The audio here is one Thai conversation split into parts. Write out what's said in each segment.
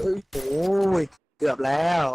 เอ้ยโอ้ยเกือบแล้ว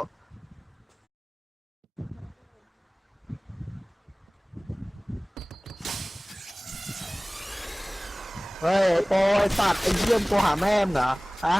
เฮ้ยโปรไอสัตว์ไอ้เยี่ยมโปรหาแม่มงเหรอฮะ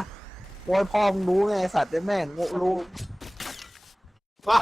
โปรยพ่อมึงรู้ไงไอ้สัตว์ได้แม่งงรู้ ว้า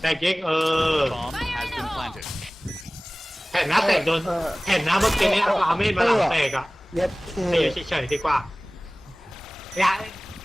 แต่เก๊กเออ Bomb has been planted. แผ่นหน้าแตกโดนเออแผ่นหน้าเมื่อกี้นี้เอาอาเมนมาหลังแตกอะเย็ดเคเดี๋ยวเฉยๆดีกว่าอย่า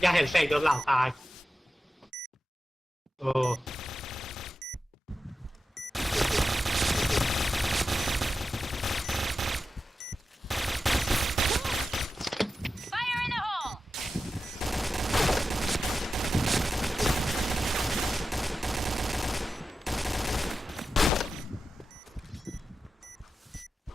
อย่าเห็นแสงโดนหลังตาย โอ้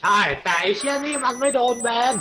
ใช่ แต่ไอเชี่ยนี่มันไม่โดนแบน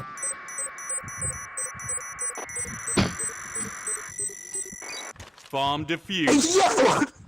Bomb ไอ้ defused. เหี้ย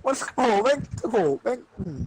มันโอ้โหแม่งโอ้โหแม่งอืม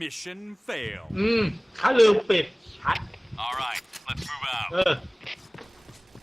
Mission fail. อืมถ้าลืมปิดชัด All right, let's move out. เออ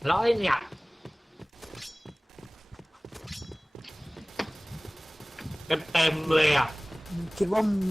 แล้วไอ้เนี่ยเต็มเต็มๆเลยอะ คิดว่ามึง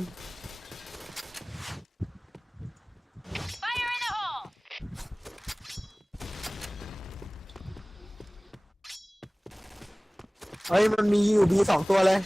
เฮ้ยมันมีอยู่บีสองตัวเลย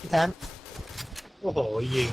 พี่แทนโอ้โหยิง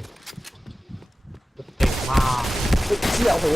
เต็มมากไอ้เชี่ยโอ้โห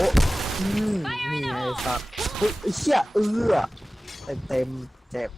อืมนี่ไงสัตว์เฮ้ยไอ้เชี่ยเอื้อเต็มเต็มๆเจ็บ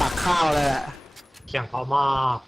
ตักข้าวเลยอะเสียงเพอมาก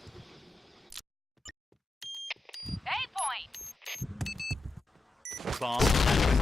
Bomb has been planted. อืม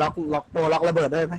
ล็อกล็อกโปรล็อกระเบิดได้ไหม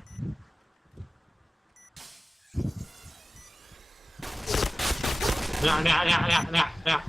เนี่ยเนี่ยเนี่ยเนี่ยเนี่ยเนี่ย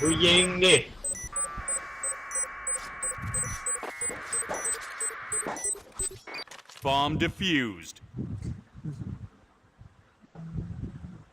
ดูยิงดิ Bomb defused.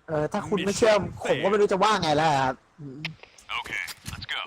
เออถ้าคุณไม่เชื่อผมก็ไม่รู้จะว่าไงแล้วครับอืม Okay, let's go.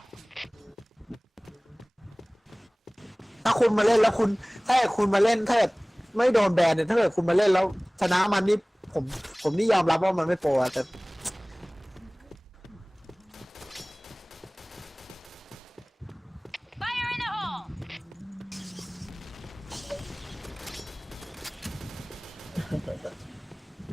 ถ้าคุณมาเล่นแล้วคุณ ถ้าเกิดคุณมาเล่นถ้าเกิดไม่โดนแบนเนี่ยถ้าเกิดคุณมาเล่นแล้ว ชนะมันนี่ผมผมนี่ยอมรับว่ามันไม่โปรอะแต่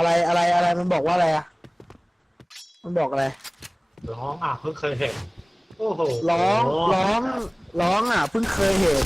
อะไรอะไรอะไรมันบอกว่าอะไรอะมันบอกอะไร ร้องอะเพิ่งเคยเห็น โอ้โหร้องร้องร้องอะเพิ่งเคยเห็น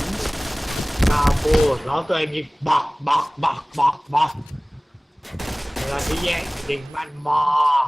กล้าพูดร้องตัวเองยิงบักบักบักบักบักเวลาที่แย่งยิงมันมาก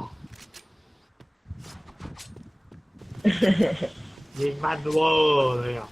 ยิงมันเวอร์เลยอะ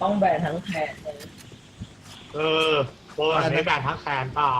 ต้องแบนทั้งแคนเลยเออโปรแบบนี้แบบทั้งแคนเปล่า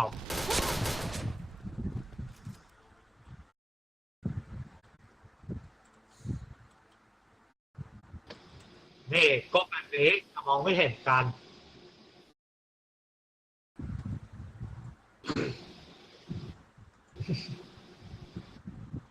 นี่ก็แบบนี้มองไม่เห็นกัน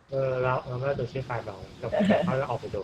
เออแล้วเราไม่ได้ตัวชื่อไฟล์เราแต่เขาจะออกไปดู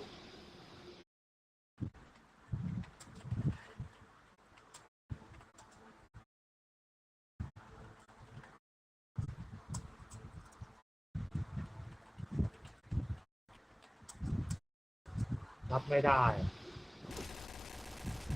รับไม่ได้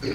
เฮ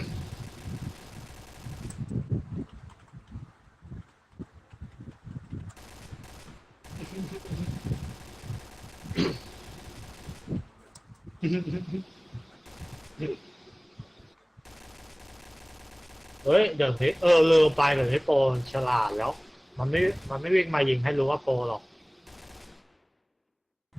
้ยเดี๋ยวนี้เออลืมไปเดี๋ยวนี้โปรฉลาดแล้ว มันไม่มันไม่วิ่งมายิงให้รู้ว่าโปรหรอก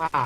อ่า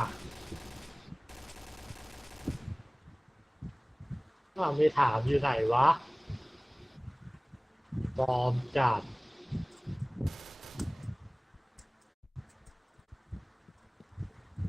อ่ามีถามอยู่ไหนวะปลอมจัด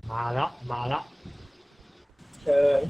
มาแล้ว มาแล้วเชิญ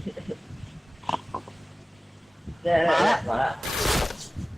เนี่ยเนี่ยเนี่ยมาละ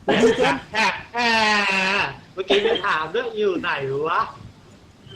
แอะแอะแอะมื่อกี้จะถามเรื่องอยู่ไหนวะ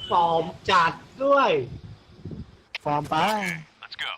ฟอร์มจัดด้วยฟอร์มไป Let's go.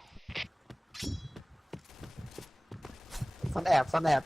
ซ่อนแอบซ่อนแอบ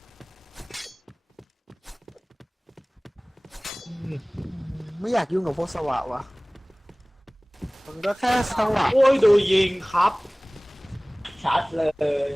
อืมไม่อยากยุ่งกับพวกสวะวะมันก็แค่สวะโอ้ยดูยิงครับ ชัดเลย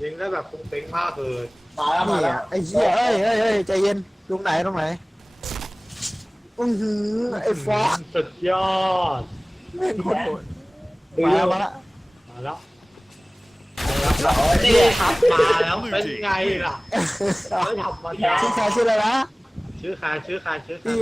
ยิงได้แบบปุ้งเป้งมากเลยมาแล้วมานี่แล้วอะไอ้เหี้ยเอ้ยเอ้ยเอ้ยใจเย็นตรงไหนตรงไหนอือหือไอ้ฟอกสุดยอดแม่งโคตรโหดดูมาเยแล้วอะมาแล้วมาแล้วเหรอ นี่เนี่ยครับมาแล้วเป็นไงล่ะไม่ธรรมดาชื่อใครชื่ออะไรนะชื่อใครชื่อใครชื่อใครพี่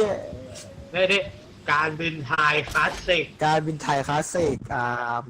นี่นี่การบินไทยคลาสสิกการบินไทยคลาสสิกอ่า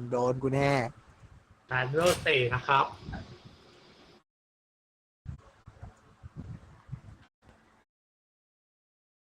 โดนกูแน่การโรเซ่นะครับ